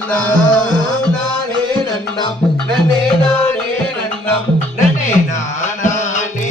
நன்னாம் நானே நன்னாம் நன்னே நானே நன்னாம் நன்னே நானே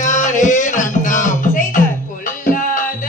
நானே நன்னாம். செய்தார் பொல்லாத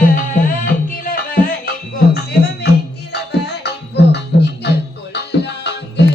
கிழவனிப்போ சிவமே கிழவனிப்போ இங்கு பொல்லாங்கு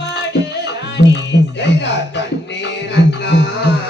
பாடுறானே. செய்த தன்னே நன்னாம்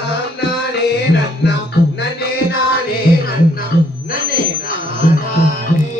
நானே நன்னாம் நன்னே நானே நன்னாம் நன்னே நானே நானே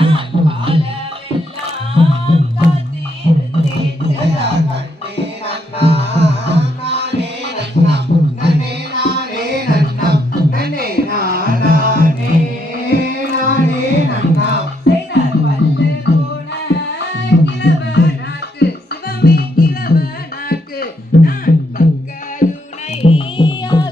that.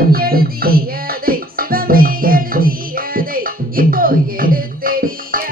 எழுதியதை சிவமே எழுதியதை இப்போ எடுத்தெறிய.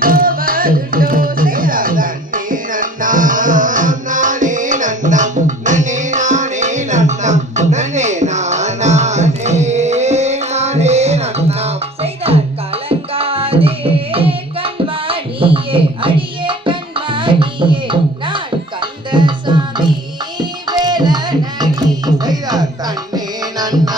போவதுண்டோ செய்தார்.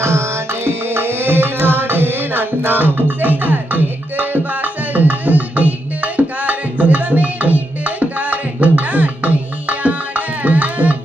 நானே வீட்டுக்காரன் சிவமே வீட்டுக்காரன். நான் மெய்யான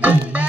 கந்த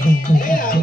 pum.